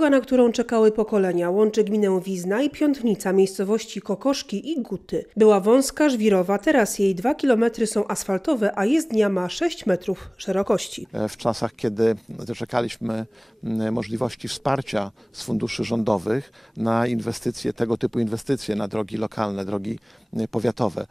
Droga, na którą czekały pokolenia, łączy gminę Wizna i Piątnica, miejscowości Kokoszki i Guty. Była wąska, żwirowa, teraz jej dwa kilometry są asfaltowe, a jezdnia ma 6 metrów szerokości. E, w czasach, kiedy doczekaliśmy m, możliwości wsparcia z funduszy rządowych na inwestycje, tego typu inwestycje, na drogi lokalne, drogi e, powiatowe.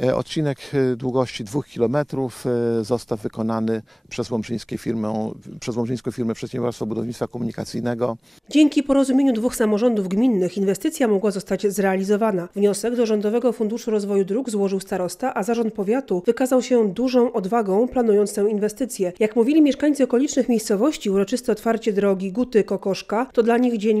E, Odcinek e, długości dwóch kilometrów e, został wykonany przez, łomżyńskie firmę, przez łomżyńską firmę Przedsiębiorstwa Budownictwa Komunikacyjnego. Dzięki porozumieniu dwóch samorządów gminnych inwestycja mogła zostać zrealizowana. Wniosek do Rządowego Funduszu Rozwoju Dróg złożył starosta, a zarząd powiatu wykazał się dużą odwagą planując tę inwestycję. Jak mówili mieszkańcy okolicznych miejscowości, uroczyste otwarcie drogi Guty-Kokoszka to dla nich dzień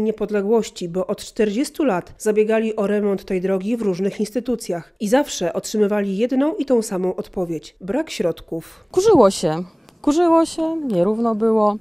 niepodległości, bo od 40 lat zabiegali o remont tej drogi w różnych instytucjach i zawsze otrzymywali jedną i tą samą odpowiedź – brak środków. Kurzyło się, kurzyło się, nierówno było.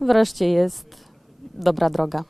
Wreszcie jest dobra droga.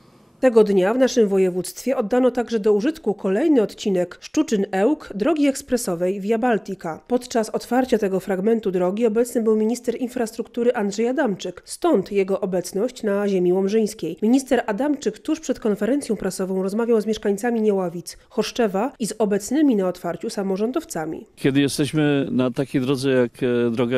Tego dnia w naszym województwie oddano także do użytku kolejny odcinek Szczuczyn-Ełk drogi ekspresowej Via Baltica. Podczas otwarcia tego fragmentu drogi obecny był minister infrastruktury Andrzej Adamczyk, stąd jego obecność na ziemi łomżyńskiej. Minister Adamczyk tuż przed konferencją prasową rozmawiał z mieszkańcami Nieławic, Choszczewa i z obecnymi na otwarciu samorządowcami. Kiedy jesteśmy na takiej drodze jak e, droga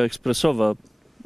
ekspresowa,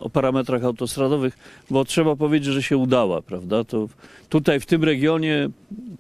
o parametrach autostradowych, bo trzeba powiedzieć, że się udała, prawda? To tutaj w tym regionie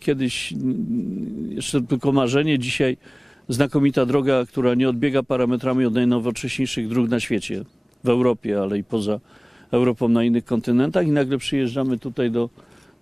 kiedyś mm, jeszcze tylko marzenie, dzisiaj znakomita droga, która nie odbiega parametrami od najnowocześniejszych dróg na świecie, w Europie, ale i poza Europą na innych kontynentach i nagle przyjeżdżamy tutaj do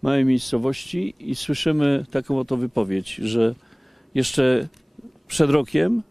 małej miejscowości i słyszymy taką oto wypowiedź, że jeszcze przed rokiem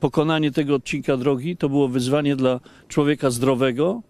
pokonanie tego odcinka drogi to było wyzwanie dla człowieka zdrowego,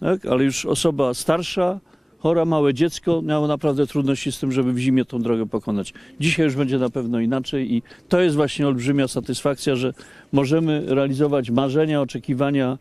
tak? ale już osoba starsza, chora, małe dziecko miało naprawdę trudności z tym, żeby w zimie tą drogę pokonać. Dzisiaj już będzie na pewno inaczej i to jest właśnie olbrzymia satysfakcja, że możemy realizować marzenia, oczekiwania.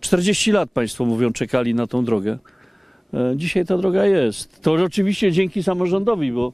40 lat Państwo mówią, czekali na tą drogę. E, Dzisiaj ta droga jest. To oczywiście dzięki samorządowi, bo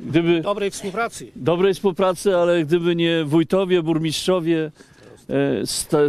gdyby dobrej współpracy. dobrej współpracy, ale gdyby nie wójtowie, burmistrzowie,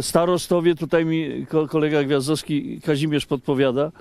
starostowie, tutaj mi ko- kolega Gwiazdowski Kazimierz podpowiada,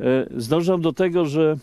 e, zdążam do tego, że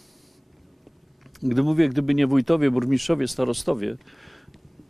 gdy mówię, gdyby nie wójtowie, burmistrzowie, starostowie,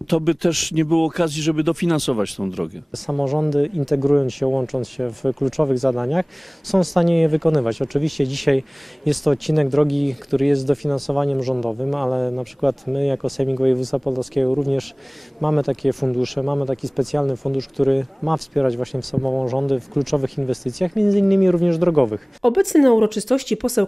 to by też nie było okazji, żeby dofinansować tą drogę. Samorządy integrując się, łącząc się w kluczowych zadaniach, są w stanie je wykonywać. Oczywiście dzisiaj jest to odcinek drogi, który jest z dofinansowaniem rządowym, ale na przykład my jako Sejmik Województwa Podlaskiego również mamy takie fundusze, mamy taki specjalny fundusz, który ma wspierać właśnie samorządy w kluczowych inwestycjach, między innymi również drogowych. Obecny na uroczystości poseł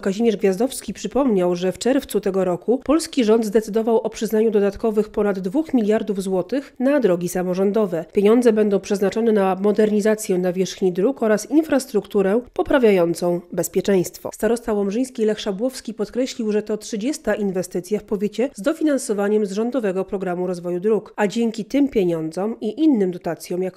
Kazimierz Gwiazdowski przypomniał, że w czerwcu tego roku polski rząd zdecydował o przyznaniu dodatkowych ponad 2 miliardów złotych na drogi samorządowe. Pieniądze będą przeznaczone na modernizację nawierzchni dróg oraz infrastrukturę poprawiającą bezpieczeństwo. Starosta łomżyński Lech Szabłowski podkreślił, że to 30 inwestycja w powiecie z dofinansowaniem z Rządowego Programu Rozwoju Dróg, a dzięki tym pieniądzom i innym dotacjom, jak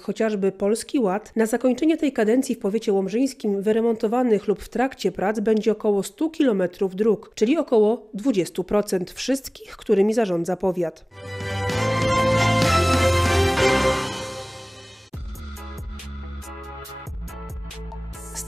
chociażby Polski Ład, na zakończenie tej kadencji w powiecie łomżyńskim wyremontowanych lub w trakcie prac będzie około 100 km dróg, czyli około 20% wszystkich, którymi zarządza powiat.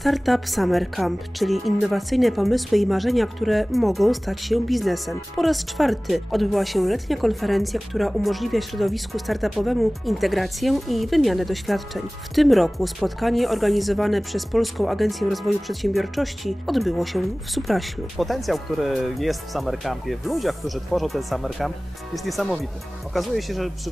Startup Summer Camp, czyli innowacyjne pomysły i marzenia, które mogą stać się biznesem. Po raz czwarty odbyła się letnia konferencja, która umożliwia środowisku startupowemu integrację i wymianę doświadczeń. W tym roku spotkanie organizowane przez Polską Agencję Rozwoju Przedsiębiorczości odbyło się w Supraślu. Potencjał, który jest w Summer Campie, w ludziach, którzy tworzą ten Summer Camp, jest niesamowity. Okazuje się, że przy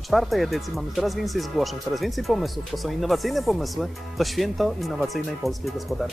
czwartej edycji mamy coraz więcej zgłoszeń, coraz więcej pomysłów. To są innowacyjne pomysły, to święto innowacyjnej polskiej gospodarki.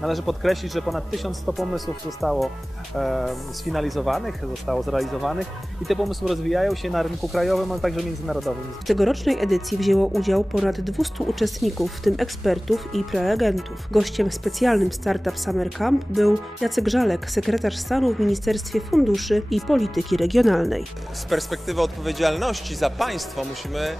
Należy podkreślić, że ponad 1100 pomysłów zostało e, sfinalizowanych, zostało zrealizowanych i te pomysły rozwijają się na rynku krajowym, ale także międzynarodowym. W tegorocznej edycji wzięło udział ponad 200 uczestników, w tym ekspertów i prelegentów. Gościem specjalnym Startup Summer Camp był Jacek Żalek, sekretarz stanu w Ministerstwie Funduszy i Polityki Regionalnej. z perspektywy odpowiedzialności za państwo musimy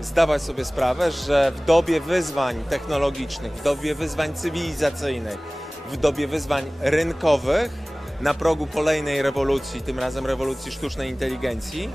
zdawać sobie sprawę, że w dobie wyzwań technologicznych, w dobie wyzwań cywilizacyjnych, w dobie wyzwań rynkowych, na progu kolejnej rewolucji, tym razem rewolucji sztucznej inteligencji,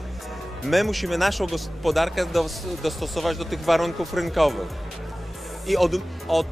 my musimy naszą gospodarkę dos- dostosować do tych warunków rynkowych. I od, od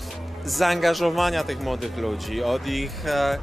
zaangażowania tych młodych ludzi, od ich e,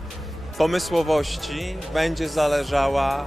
pomysłowości będzie zależała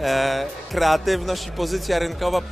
e, kreatywność i pozycja rynkowa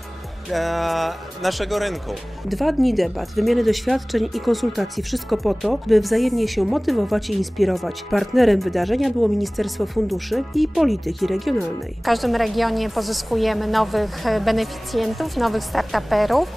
naszego rynku. Dwa dni debat, wymiany doświadczeń i konsultacji, wszystko po to, by wzajemnie się motywować i inspirować. Partnerem wydarzenia było Ministerstwo Funduszy i Polityki Regionalnej. W każdym regionie pozyskujemy nowych e, beneficjentów, nowych startuperów,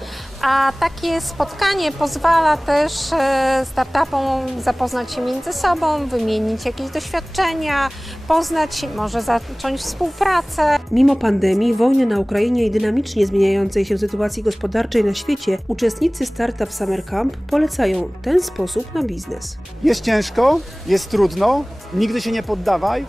a takie spotkanie pozwala też e, startupom zapoznać się między sobą, wymienić jakieś doświadczenia, poznać się, może zacząć współpracę. Mimo pandemii, wojny na Ukrainie i dynamicznie zmieniającej się sytuacji gospodarczej na świecie, uczestnicy Startup Summer Camp polecają ten sposób na biznes. Jest ciężko, jest trudno, nigdy się nie poddawaj.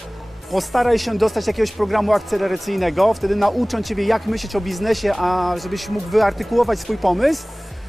Postaraj się dostać jakiegoś programu akceleracyjnego, wtedy nauczą Ciebie jak myśleć o biznesie, a żebyś mógł wyartykułować swój pomysł.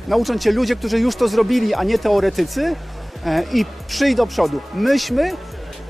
Nauczą Cię ludzie, którzy już to zrobili, a nie teoretycy e, i przyjdź do przodu. Myśmy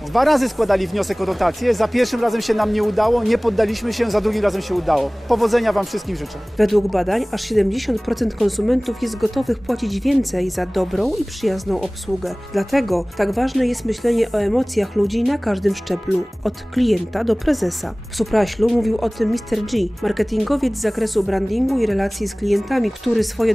Dwa razy składali wniosek o dotację, za pierwszym razem się nam nie udało, nie poddaliśmy się, za drugim razem się udało. Powodzenia Wam wszystkim życzę. Według badań aż 70% konsumentów jest gotowych płacić więcej za dobrą i przyjazną obsługę. Dlatego tak ważne jest myślenie o emocjach ludzi na każdym szczeblu, od klienta do prezesa. W Supraślu mówił o tym Mr. G, marketingowiec z zakresu brandingu i relacji z klientami, który swoje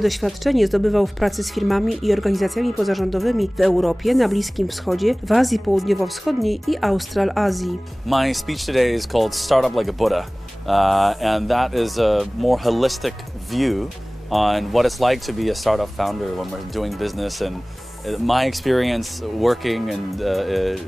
doświadczenie zdobywał w pracy z firmami i organizacjami pozarządowymi w Europie, na Bliskim Wschodzie, w Azji Południowo-Wschodniej i Australazji. My speech today is called Startup Like a Buddha, uh, and that is a more holistic view on what it's like to be a startup founder when we're doing business and uh, my experience working and uh, uh,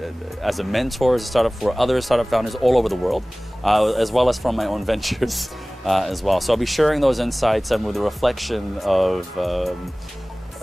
as a mentor as a startup for other startup founders all over the world, uh, as well as from my own ventures uh, as well. So I'll be sharing those insights and with a reflection of um,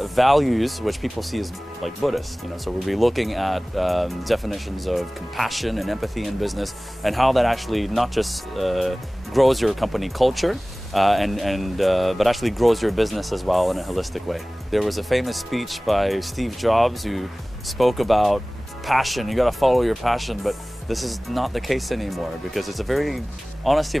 values which people see as like Buddhist. You know, so we'll be looking at um, definitions of compassion and empathy in business, and how that actually not just uh, grows your company culture, uh, and, and uh, but actually grows your business as well in a holistic way. There was a famous speech by Steve Jobs who spoke about passion. You got to follow your passion, but this is not the case anymore because it's a very, honestly, a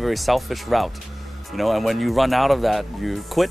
very selfish route. You know, and when you run out of that, you quit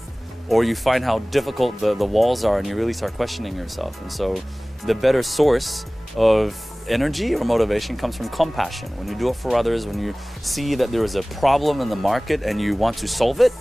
or you find how difficult the, the walls are and you really start questioning yourself. And so the better source of energy or motivation comes from compassion. When you do it for others, when you see that there is a problem in the market and you want to solve it,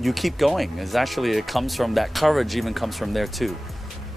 you keep going. It's actually, it comes from that courage, even comes from there too.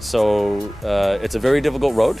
So uh, it's a very difficult road.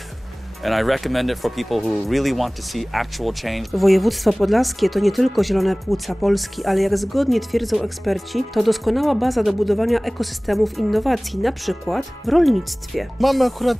And I recommend it for people who really want to see actual change. Województwo podlaskie to nie tylko zielone płuca Polski, ale jak zgodnie twierdzą eksperci, to doskonała baza do budowania ekosystemów innowacji, na przykład w rolnictwie. Mamy akurat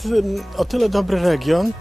o tyle dobry region,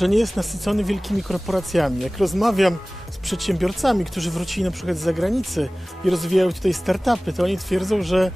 że nie jest nasycony wielkimi korporacjami. Jak rozmawiam z przedsiębiorcami, którzy wrócili na przykład z zagranicy i rozwijają tutaj startupy, to oni twierdzą, że,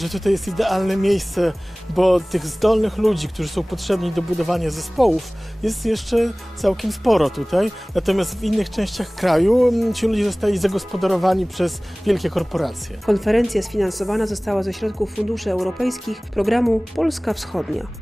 że tutaj jest idealne miejsce, bo tych zdolnych ludzi, którzy są potrzebni do budowania zespołów, jest jeszcze całkiem sporo tutaj. Natomiast w innych częściach kraju mm, ci ludzie zostali zagospodarowani przez wielkie korporacje. Konferencja sfinansowana została ze środków funduszy europejskich programu Polska Wschodnia.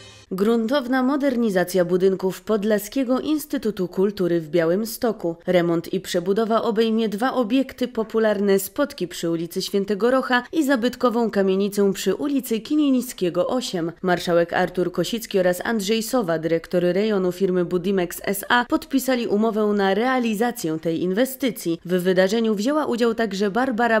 Gruntowna modernizacja budynków Podlaskiego Instytutu Kultury w Białymstoku. Remont i przebudowa obejmie dwa obiekty popularne spotki przy ulicy Świętego Rocha i zabytkową kamienicę przy ulicy Kinińskiego 8. Marszałek Artur Kosicki oraz Andrzej Sowa, dyrektor rejonu firmy Budimex SA, podpisali umowę na realizację tej inwestycji. W wydarzeniu wzięła udział także Barbara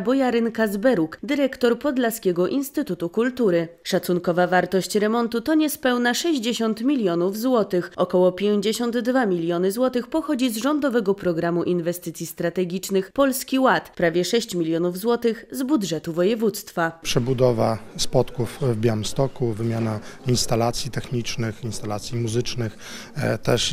Bojarynka-Zberuk, dyrektor Podlaskiego Instytutu Kultury. Szacunkowa wartość remontu to niespełna 60 milionów złotych. Około 52 miliony złotych pochodzi z rządowego programu inwestycji strategicznych Polski Ład, prawie 6 milionów złotych z budżetu województwa. Przebudowa spotków w Białymstoku, wymiana instalacji technicznych, instalacji muzycznych, e, też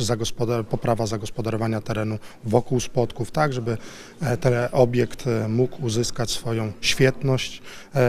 zagospodar poprawa zagospodarowania terenu wokół spotków, tak żeby e, ten obiekt e, mógł uzyskać swoją świetność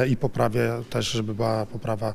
i poprawie też, żeby była poprawa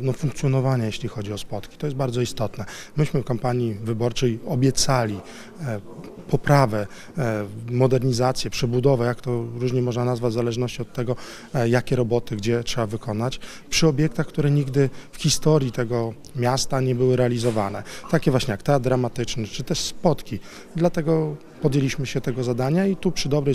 no, funkcjonowania, jeśli chodzi o spotki spotki. To jest bardzo istotne. Myśmy w kampanii wyborczej obiecali e, poprawę, e, modernizację, przebudowę, jak to różnie można nazwać w zależności od tego, e, jakie roboty gdzie trzeba wykonać, przy obiektach, które nigdy w historii tego miasta nie były realizowane. Takie właśnie jak teatr dramatyczny, czy też spotki. Dlatego podjęliśmy się tego zadania i tu przy dobrej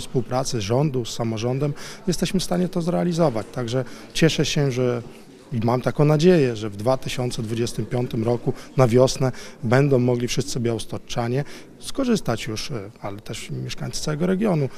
współpracy rządu z samorządem jesteśmy w stanie to zrealizować. Także cieszę się, że i mam taką nadzieję, że w 2025 roku na wiosnę będą mogli wszyscy białostoczanie skorzystać już, e, ale też mieszkańcy całego regionu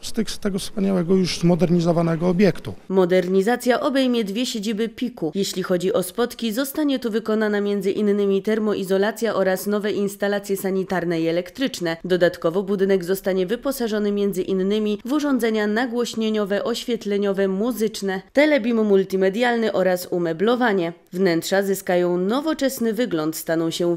z, tych, z tego wspaniałego już zmodernizowanego obiektu. Modernizacja obejmie dwie siedziby PIK-u. Jeśli chodzi o spotki, zostanie tu wykonana innymi termoizolacja oraz nowe instalacje sanitarne i elektryczne. Dodatkowo budynek zostanie wyposażony innymi w urządzenia nagłośnieniowe, oświetleniowe, muzyczne, telebim multimedialny oraz umeblowanie. Wnętrza zyskają nowoczesny wygląd, staną się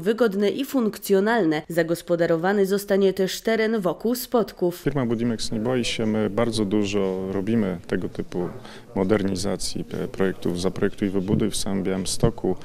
wygodne i funkcjonalne. Zagospodarowany zostanie też teren wokół spotków. Firma Budimex nie boi się, my bardzo dużo robimy tego typu modernizacji projektów Zaprojektuj Wybuduj w samym Białymstoku,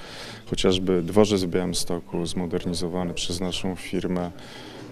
chociażby dworzec w Białymstoku zmodernizowany przez naszą firmę.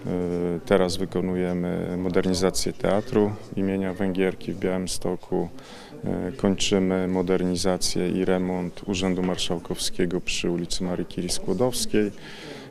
E, Teraz wykonujemy modernizację teatru imienia Węgierki w Białymstoku. E, Kończymy modernizację i remont Urzędu Marszałkowskiego przy ulicy Marii Curie Skłodowskiej.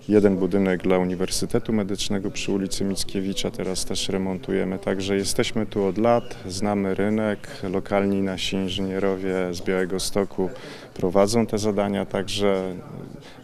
Jeden budynek dla Uniwersytetu Medycznego przy ulicy Mickiewicza. Teraz też remontujemy, także jesteśmy tu od lat, znamy rynek, lokalni nasi inżynierowie z Białego Stoku prowadzą te zadania, także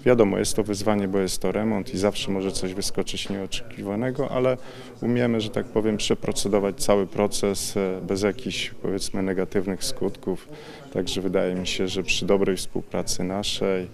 wiadomo, jest to wyzwanie, bo jest to remont i zawsze może coś wyskoczyć nieoczekiwanego, ale umiemy, że tak powiem, przeprocedować cały proces e, bez jakichś powiedzmy negatywnych skutków, także wydaje mi się, że przy dobrej współpracy naszej,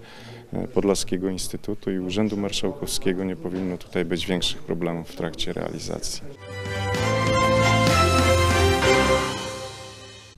Podlaskiego Instytutu i Urzędu Marszałkowskiego nie powinno tutaj być większych problemów w trakcie realizacji.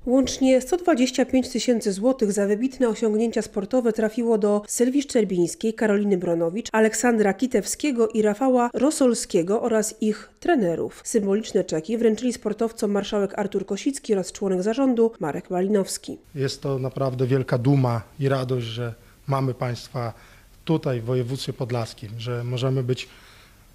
Łącznie 125 tysięcy złotych za wybitne osiągnięcia sportowe trafiło do Sylwii Szczerbińskiej, Karoliny Bronowicz, Aleksandra Kitewskiego i Rafała Rosolskiego oraz ich trenerów. Symboliczne czeki wręczyli sportowcom marszałek Artur Kosicki oraz członek zarządu Marek Malinowski. Jest to naprawdę wielka duma i radość, że mamy Państwa tutaj w województwie podlaskim, że możemy być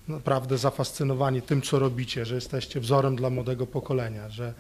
naprawdę zafascynowani tym, co robicie, że jesteście wzorem dla młodego pokolenia, że,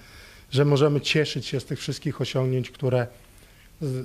że możemy cieszyć się z tych wszystkich osiągnięć które,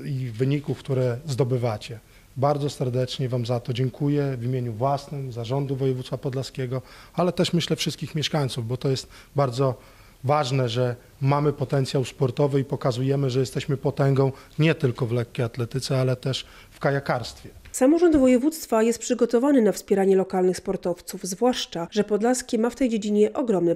i wyników, które zdobywacie. Bardzo serdecznie Wam za to dziękuję w imieniu własnym, zarządu województwa podlaskiego, ale też myślę wszystkich mieszkańców, bo to jest bardzo ważne, że mamy potencjał sportowy i pokazujemy, że jesteśmy potęgą nie tylko w lekkiej atletyce, ale też w kajakarstwie. Samorząd województwa jest przygotowany na wspieranie lokalnych sportowców, zwłaszcza, że Podlaskie ma w tej dziedzinie ogromny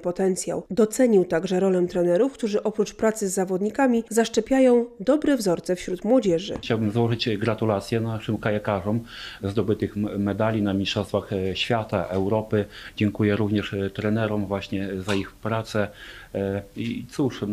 potencjał. Docenił także rolę trenerów, którzy oprócz pracy z zawodnikami zaszczepiają dobre wzorce wśród młodzieży. Chciałbym złożyć gratulacje naszym kajakarzom zdobytych medali na Mistrzostwach e, Świata, Europy. Dziękuję również e, trenerom właśnie za ich pracę. E, I cóż,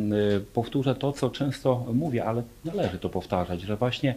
powtórzę to, co często mówię, ale należy to powtarzać, że właśnie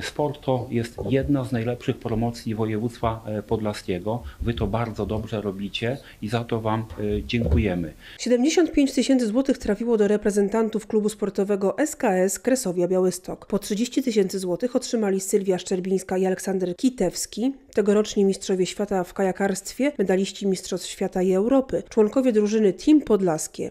sport to jest jedna z najlepszych promocji województwa e, podlaskiego. Wy to bardzo dobrze robicie i za to Wam e, dziękujemy. 75 tysięcy złotych trafiło do reprezentantów klubu sportowego SKS Kresowia Białystok. Po 30 tysięcy złotych otrzymali Sylwia Szczerbińska i Aleksander Kitewski, tegoroczni mistrzowie świata w kajakarstwie, medaliści Mistrzostw Świata i Europy, członkowie drużyny Team Podlaskie.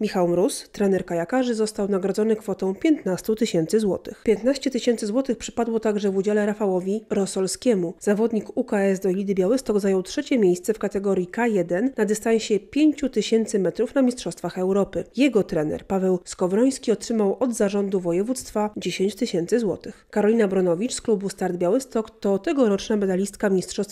Michał Mróz, trener kajakarzy, został nagrodzony kwotą 15 tysięcy złotych. 15 tysięcy złotych przypadło także w udziale Rafałowi Rosolskiemu. Zawodnik UKS do Lidy Białystok zajął trzecie miejsce w kategorii K1 na dystansie 5 tysięcy metrów na Mistrzostwach Europy. Jego trener Paweł Skowroński otrzymał od zarządu województwa 10 tysięcy złotych. Karolina Bronowicz z klubu Start Białystok to tegoroczna medalistka Mistrzostw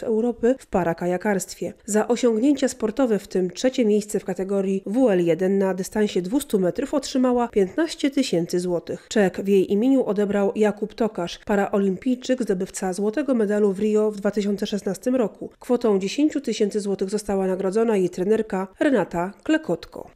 Europy w parakajakarstwie. Za osiągnięcia sportowe, w tym trzecie miejsce w kategorii WL1 na dystansie 200 metrów otrzymała 15 tysięcy złotych. Czek w jej imieniu odebrał Jakub Tokarz, paraolimpijczyk, zdobywca złotego medalu w Rio w 2016 roku. Kwotą 10 tysięcy złotych została nagrodzona jej trenerka Renata Klekotko.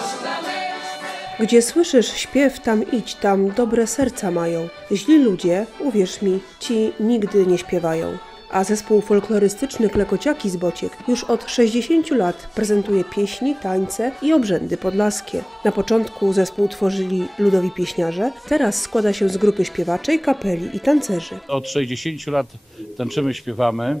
Gdzie słyszysz śpiew, tam idź, tam dobre serca mają. Źli ludzie, uwierz mi, ci nigdy nie śpiewają. A zespół folklorystyczny Klekociaki z Bociek już od 60 lat prezentuje pieśni, tańce i obrzędy podlaskie. Na początku zespół tworzyli ludowi pieśniarze, teraz składa się z grupy śpiewaczej, kapeli i tancerzy. Od 60 lat tańczymy, śpiewamy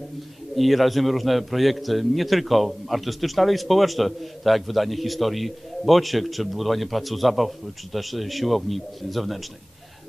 i realizujemy różne projekty, nie tylko artystyczne, ale i społeczne, tak jak wydanie historii Bociek, czy budowanie placu zabaw, czy też siłowni zewnętrznej.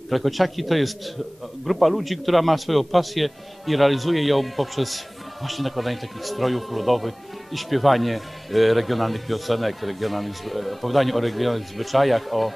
Klekociaki to jest grupa ludzi, która ma swoją pasję i realizuje ją poprzez właśnie nakładanie takich strojów ludowych i śpiewanie e, regionalnych piosenek, regionalnych, e, opowiadanie o regionalnych zwyczajach, o,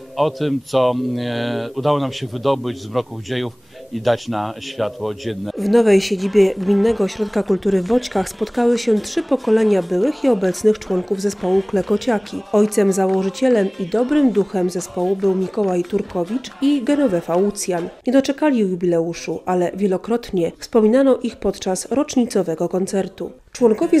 o tym, co e, udało nam się wydobyć z mroków dziejów i dać na światło dzienne. W nowej siedzibie Gminnego Ośrodka Kultury w Boćkach spotkały się trzy pokolenia byłych i obecnych członków zespołu Klekociaki. Ojcem założycielem i dobrym duchem zespołu był Mikołaj Turkowicz i Genovefa Łucjan. Nie doczekali jubileuszu, ale wielokrotnie wspominano ich podczas rocznicowego koncertu. Członkowie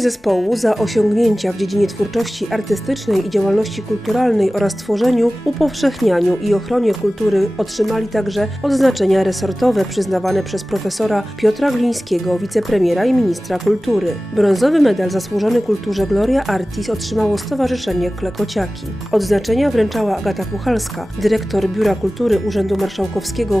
zespołu za osiągnięcia w dziedzinie twórczości artystycznej i działalności kulturalnej oraz tworzeniu, upowszechnianiu i ochronie kultury otrzymali także odznaczenia resortowe przyznawane przez profesora Piotra Glińskiego, wicepremiera i ministra kultury. Brązowy medal zasłużony kulturze Gloria Artis otrzymało Stowarzyszenie Klekociaki. Odznaczenia wręczała Agata Puchalska, dyrektor Biura Kultury Urzędu Marszałkowskiego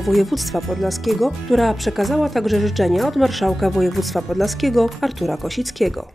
Województwa Podlaskiego, która przekazała także życzenia od marszałka województwa podlaskiego Artura Kosickiego. Ludzkiego.